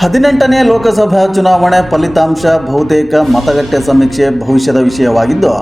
ಹದಿನೆಂಟನೇ ಲೋಕಸಭಾ ಚುನಾವಣೆ ಫಲಿತಾಂಶ ಬಹುತೇಕ ಮತಗಟ್ಟೆ ಸಮೀಕ್ಷೆ ಭವಿಷ್ಯದ ವಿಷಯವಾಗಿದ್ದು,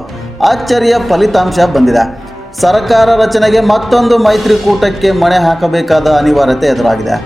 ಆಶ್ಚರ್ಯ ಫಲಿತಾಂಶ ಬಂದಿದೆ. ಸರ್ಕಾರ ರಚನೆಗೆ ಮತ್ತೊಂದು ಮೈತ್ರಿಕೂಟಕ್ಕೆ ಮಣೆ ಹಾಕಬೇಕಾದ ಅನಿವಾರ್ಯತೆ ಎದುರಾಗಿದೆ.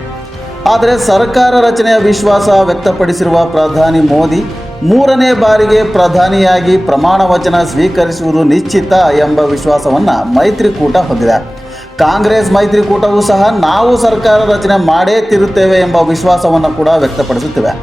ಆದರೆ ಸರ್ಕಾರ ರಚನೆಯ ವಿಶ್ವಾಸ ವ್ಯಕ್ತಪಡಿಸಿರುವ ಪ್ರಧಾನಿ ಮೋದಿ, ಮೂರನೇ ಬಾರಿಗೆ ಪ್ರಧಾನಿಯಾಗಿ ಪ್ರಮಾಣ ವಚನ ಸ್ವೀಕರಿಸುವುದು ನಿಶ್ಚಿತ ಎಂಬ ವಿಶ್ವಾಸವನ್ನು ಮೈತ್ರಿಕೂಟ ಹೊಂದಿದೆ. ಕಾಂಗ್ರೆಸ್ ಮೈತ್ರಿಕೂಟವೂ ಸಹ ನಾವು ಸರ್ಕಾರ ರಚನೆ ಮಾಡೇ ತಿರುತ್ತೇವೆ ಎಂಬ ವಿಶ್ವಾಸವನ್ನು ಕೂಡ ವ್ಯಕ್ತಪಡಿಸುತ್ತಿವೆ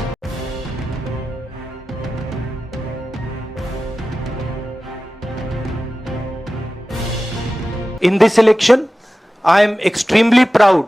In this election, I am extremely proud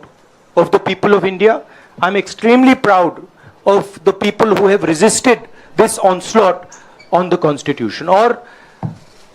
of the people of India. I'm extremely proud of the people who have resisted this onslaught on the constitution. और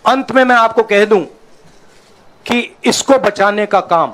अंत में मैं आपको कह दूं कि इसको बचाने का काम।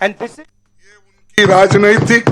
एंड दिस उनकी राजनैतिक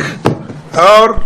और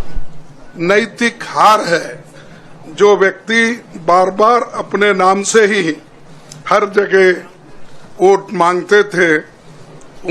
नैतिक हार है, जो व्यक्ति बार बार अपने नाम से ही हर जगह वोट मांगते थे,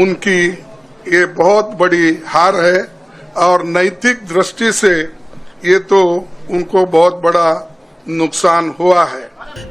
उनकी ये बहुत बड़ी हार है और नैतिक दृष्टि से ये तो उनको बहुत बड़ा नुकसान हुआ है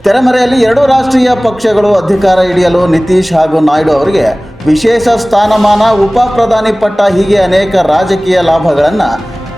ತೆರೆಮರೆಯಲ್ಲಿ ಎರಡು ರಾಷ್ಟ್ರೀಯ ಪಕ್ಷಗಳು ಅಧಿಕಾರ ಹಿಡಿಯಲು ನಿತೀಶ್ ಹಾಗೂ ನಾಯ್ಡು ಅವರಿಗೆ ವಿಶೇಷ ಸ್ಥಾನಮಾನ ಉಪ ಪ್ರಧಾನಿ ಪಟ್ಟ ಹೀಗೆ ಅನೇಕ ರಾಜಕೀಯ ಲಾಭಗಳನ್ನು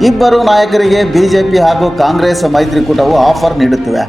ಇಬ್ಬರು ನಾಯಕರಿಗೆ ಬಿಜೆಪಿ ಹಾಗೂ ಕಾಂಗ್ರೆಸ್ ಮೈತ್ರಿಕೂಟವು ಆಫರ್ ನೀಡುತ್ತಿವೆ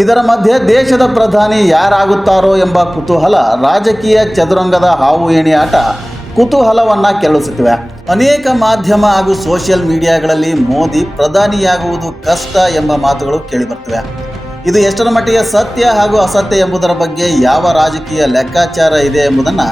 ಇದರ ಮಧ್ಯೆ ದೇಶದ ಪ್ರಧಾನಿ ಯಾರಾಗುತ್ತಾರೋ ಎಂಬ ಕುತೂಹಲ ರಾಜಕೀಯ ಚದುರಂಗದ ಹಾವು ಏಣಿ ಆಟ ಕುತೂಹಲವನ್ನ ಕೆರಳಿಸುತ್ತಿವೆ. ಅನೇಕ ಮಾಧ್ಯಮ ಹಾಗೂ ಸೋಷಿಯಲ್ ಮೀಡಿಯಾಗಳಲ್ಲಿ ಮೋದಿ ಪ್ರಧಾನಿಯಾಗುವುದು ಕಷ್ಟ ಎಂಬ ಮಾತುಗಳು ಕೇಳಿಬರ್ತಿವೆ ಇದು ಎಷ್ಟರ ಮಟ್ಟಿಗೆ ಸತ್ಯ ಹಾಗೂ ಅಸತ್ಯ ಎಂಬುದರ ಬಗ್ಗೆ ಯಾವ ರಾಜಕೀಯ ಲೆಕ್ಕಾಚಾರ ಇದೆ ಎಂಬುದನ್ನು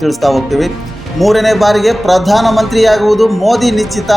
ತಿಳಿಸ್ತಾ ಹೋಗ್ತೀವಿ. ಮೂರನೇ ಬಾರಿಗೆ ಪ್ರಧಾನಮಂತ್ರಿಯಾಗುವುದು ಮೋದಿ ನಿಶ್ಚಿತ,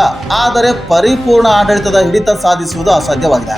ಆದರೆ ಪರಿಪೂರ್ಣ ಆಡಳಿತದ ಹಿಡಿತ ಸಾಧಿಸುವುದು ಅಸಾಧ್ಯವಾಗಿದೆ.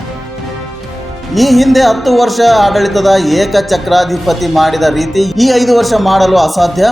ಈ ಹಿಂದೆ ಹತ್ತು ವರ್ಷ ಆಡಳಿತದ ಏಕಚಕ್ರಾಧಿಪತಿ ಮಾಡಿದ ರೀತಿ ಈ ಐದು ವರ್ಷ ಮಾಡಲು ಅಸಾಧ್ಯ.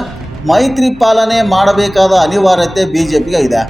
ಮೈತ್ರಿ ಪಾಲನೆ ಮಾಡಬೇಕಾದ ಅನಿವಾರ್ಯತೆ ಬಿಜೆಪಿಗೆ ಇದೆ.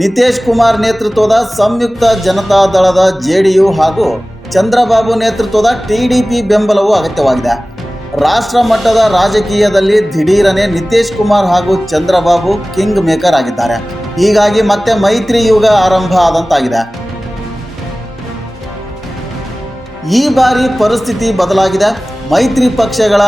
ನಿತೇಶ್ ಕುಮಾರ್ ನೇತೃತ್ವದ ಸಂಯುಕ್ತ ಜನತಾ ದಳದ ಯು ಹಾಗೂ ಚಂದ್ರಬಾಬು ನೇತೃತ್ವದ ಟಿ ಡಿ ಪಿ ಬೆಂಬಲವು ಅಗತ್ಯವಾಗಿದೆ. ರಾಷ್ಟ್ರ ಮಟ್ಟದ ರಾಜಕೀಯದಲ್ಲಿ ದಿಢೀರನೆ ನಿತೇಶ್ ಕುಮಾರ್ ಹಾಗೂ ಚಂದ್ರಬಾಬು ಕಿಂಗ್ ಮೇಕರ್ ಆಗಿದ್ದಾರೆ. ಹೀಗಾಗಿ ಮತ್ತೆ ಮೈತ್ರಿ ಯುಗ ಆರಂಭ ಆದಂತಾಗಿದೆ. ಈ ಬಾರಿ ಪರಿಸ್ಥಿತಿ ಬದಲಾಗಿದೆ. ಮೈತ್ರಿ ಪಕ್ಷಗಳ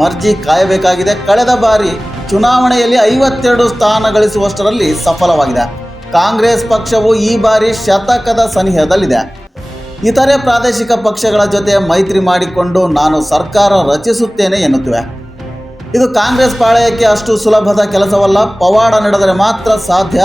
ಮರ್ಜಿ ಕಾಯಬೇಕಾಗಿದೆ. ಕಳೆದ ಬಾರಿ ಚುನಾವಣೆಯಲ್ಲಿ ಐವತ್ತೆರಡು ಸ್ಥಾನ ಗಳಿಸುವಷ್ಟರಲ್ಲಿ ಸಫಲವಾಗಿದೆ. ಕಾಂಗ್ರೆಸ್ ಪಕ್ಷವು ಈ ಬಾರಿ ಶತಕದ ಸನಿಹದಲ್ಲಿದೆ. ಇತರೆ ಪ್ರಾದೇಶಿಕ ಪಕ್ಷಗಳ ಜೊತೆ ಮೈತ್ರಿ ಮಾಡಿಕೊಂಡು ನಾನು ಸರ್ಕಾರ ರಚಿಸುತ್ತೇನೆ ಎನ್ನುತ್ತಿವೆ. ಇದು ಕಾಂಗ್ರೆಸ್ ಪಾಳಯಕ್ಕೆ ಅಷ್ಟು ಸುಲಭದ ಕೆಲಸವಲ್ಲ. ಪವಾಡ ನಡೆದರೆ ಮಾತ್ರ ಸಾಧ್ಯ.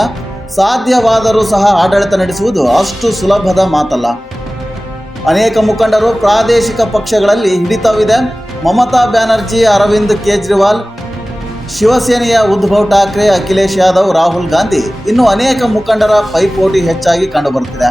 ಸಾಧ್ಯವಾದರೂ ಸಹ ಆಡಳಿತ ನಡೆಸುವುದು ಅಷ್ಟು ಸುಲಭದ ಮಾತಲ್ಲ. ಅನೇಕ ಮುಖಂಡರು ಪ್ರಾದೇಶಿಕ ಪಕ್ಷಗಳಲ್ಲಿ ಹಿಡಿತವಿದೆ. ಮಮತಾ ಬ್ಯಾನರ್ಜಿ, ಅರವಿಂದ್ ಕೇಜ್ರಿವಾಲ್, ಶಿವಸೇನೆಯ ಉದ್ಧವ್ ಠಾಕ್ರೆ, ಅಖಿಲೇಶ್ ಯಾದವ್, ರಾಹುಲ್ ಗಾಂಧಿ ಇನ್ನು ಅನೇಕ ಮುಖಂಡರ ಪೈಪೋಟಿ ಹೆಚ್ಚಾಗಿ ಕಂಡುಬರುತ್ತಿದೆ.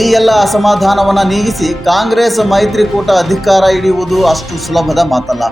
ಈ ಎಲ್ಲ ಅಸಮಾಧಾನವನ್ನು ನೀಗಿಸಿ ಕಾಂಗ್ರೆಸ್ ಮೈತ್ರಿಕೂಟ ಅಧಿಕಾರ ಹಿಡಿಯುವುದು ಅಷ್ಟು ಸುಲಭದ ಮಾತಲ್ಲ.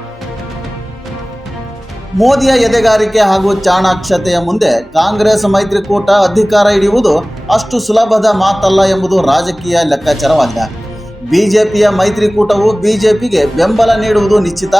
ಮೋದಿಯ ಎದೆಗಾರಿಕೆ ಹಾಗೂ ಚಾಣಾಕ್ಷತೆಯ ಮುಂದೆ ಕಾಂಗ್ರೆಸ್ ಮೈತ್ರಿಕೂಟ ಅಧಿಕಾರ ಹಿಡಿಯುವುದು ಅಷ್ಟು ಸುಲಭದ ಮಾತಲ್ಲ ಎಂಬುದು ರಾಜಕೀಯ ಲೆಕ್ಕಾಚಾರವಾಗಿದೆ. ಬಿಜೆಪಿಯ ಮೈತ್ರಿಕೂಟವು ಬಿಜೆಪಿಗೆ ಬೆಂಬಲ ನೀಡುವುದು ನಿಶ್ಚಿತ.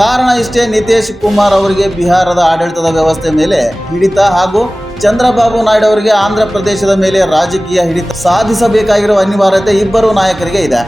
ಕಾರಣ ಇಷ್ಟೇ ನಿತೀಶ್ ಕುಮಾರ್ ಅವರಿಗೆ ಬಿಹಾರದ ಆಡಳಿತದ ವ್ಯವಸ್ಥೆ ಮೇಲೆ ಹಿಡಿತ ಹಾಗೂ ಚಂದ್ರಬಾಬು ನಾಯ್ಡು ಅವರಿಗೆ ಆಂಧ್ರ ಪ್ರದೇಶದ ಮೇಲೆ ರಾಜಕೀಯ ಹಿಡಿತ ಸಾಧಿಸಬೇಕಾಗಿರುವ ಅನಿವಾರ್ಯತೆ ಇಬ್ಬರು ನಾಯಕರಿಗೆ ಇದೆ.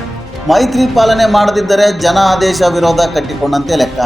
ಮೈತ್ರಿ ಪಾಲನೆ ಮಾಡದಿದ್ದರೆ ಜನ ಆದೇಶ ವಿರೋಧ ಕಟ್ಟಿಕೊಂಡಂತೆ ಲೆಕ್ಕ.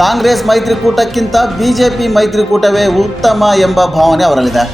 ಕಾಂಗ್ರೆಸ್ ಮೈತ್ರಿಕೂಟಕ್ಕಿಂತ ಬಿಜೆಪಿ ಮೈತ್ರಿಕೂಟವೇ ಉತ್ತಮ ಎಂಬ ಭಾವನೆ ಅವರಲ್ಲಿದೆ.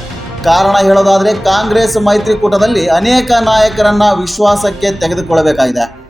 ಕಾರಣ ಹೇಳೋದಾದರೆ ಕಾಂಗ್ರೆಸ್ ಮೈತ್ರಿಕೂಟದಲ್ಲಿ ಅನೇಕ ನಾಯಕರನ್ನ ವಿಶ್ವಾಸಕ್ಕೆ ತೆಗೆದುಕೊಳ್ಳಬೇಕಾಗಿದೆ.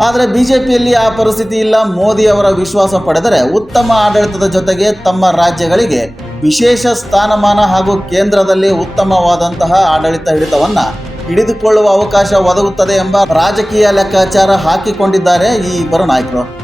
ಆದರೆ ಬಿಜೆಪಿಯಲ್ಲಿ ಆ ಪರಿಸ್ಥಿತಿ ಇಲ್ಲ. ಮೋದಿ ಅವರ ವಿಶ್ವಾಸ ಪಡೆದರೆ ಉತ್ತಮ ಆಡಳಿತದ ಜೊತೆಗೆ ತಮ್ಮ ರಾಜ್ಯಗಳಿಗೆ ವಿಶೇಷ ಸ್ಥಾನಮಾನ ಹಾಗೂ ಕೇಂದ್ರದಲ್ಲಿ ಉತ್ತಮವಾದಂತಹ ಆಡಳಿತ ಹಿಡಿತವನ್ನ ಹಿಡಿದುಕೊಳ್ಳುವ ಅವಕಾಶ ಒದಗುತ್ತದೆ ಎಂಬ ರಾಜಕೀಯ ಲೆಕ್ಕಾಚಾರ ಹಾಕಿಕೊಂಡಿದ್ದಾರೆ ಈ ಇಬ್ಬರು ನಾಯಕರು.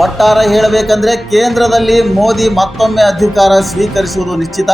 ಒಟ್ಟಾರೆ ಹೇಳಬೇಕಂದ್ರೆ ಕೇಂದ್ರದಲ್ಲಿ ಮೋದಿ ಮತ್ತೊಮ್ಮೆ ಅಧಿಕಾರ ಸ್ವೀಕರಿಸುವುದು ನಿಶ್ಚಿತ.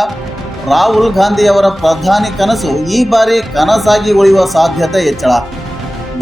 ರಾಹುಲ್ ಗಾಂಧಿ ಅವರ ಪ್ರಧಾನಿ ಕನಸು ಈ ಬಾರಿ ಕನಸಾಗಿ ಉಳಿಯುವ ಸಾಧ್ಯತೆ ಹೆಚ್ಚಳ.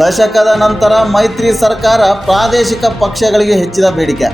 ದಶಕದ ನಂತರ ಮೈತ್ರಿ ಸರ್ಕಾರ ಪ್ರಾದೇಶಿಕ ಪಕ್ಷಗಳಿಗೆ ಹೆಚ್ಚಿದ ಬೇಡಿಕೆ.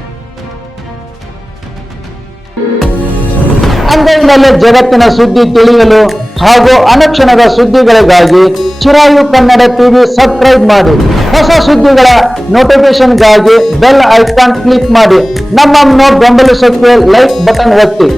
ಅಂಗೈನಲ್ಲೇ ಜಗತ್ತಿನ ಸುದ್ದಿ ತಿಳಿಯಲು ಹಾಗೂ ಅನಕ್ಷಣದ ಸುದ್ದಿಗಳಿಗಾಗಿ ಚಿರಾಯು ಕನ್ನಡ ಟಿವಿ ಸಬ್ಸ್ಕ್ರೈಬ್ ಮಾಡಿ. ಹೊಸ ಸುದ್ದಿಗಳ ನೋಟಿಫಿಕೇಶನ್ಗಾಗಿ ಬೆಲ್ ಐಕಾನ್ ಕ್ಲಿಕ್ ಮಾಡಿ. ನಮ್ಮನ್ನು ಬೆಂಬಲಿಸೋಕೆ ಲೈಕ್ ಬಟನ್ ಒತ್ತಿ.